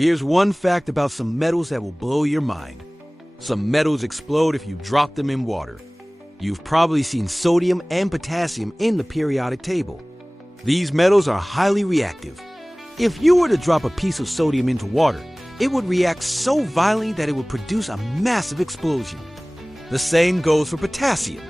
Here's one fact about some metals that will blow your mind. Some metals explode if you drop them in water. You've probably seen sodium and potassium in the periodic table. These metals are highly reactive. If you were to drop a piece of sodium into water, it would react so violently that it would produce a massive explosion. The same goes for potassium.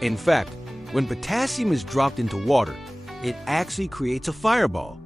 In fact, when potassium is dropped into water, it actually creates a fireball.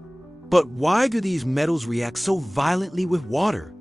But why do these metals react so violently with water?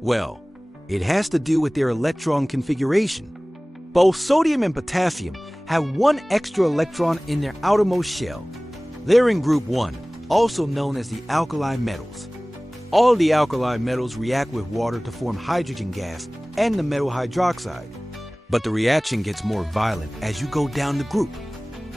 Well, it has to do with their electron configuration. Both sodium and potassium have one extra electron in their outermost shell. They're in group 1, also known as the alkali metals. All the alkali metals react with water to form hydrogen gas and the metal hydroxide. But the reaction gets more violent as you go down the group.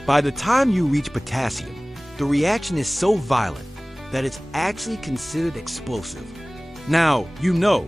By the time you reach potassium, the reaction is so violent that it's actually considered explosive. Now, you know.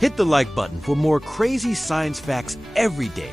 Hit the like button for more crazy science facts every day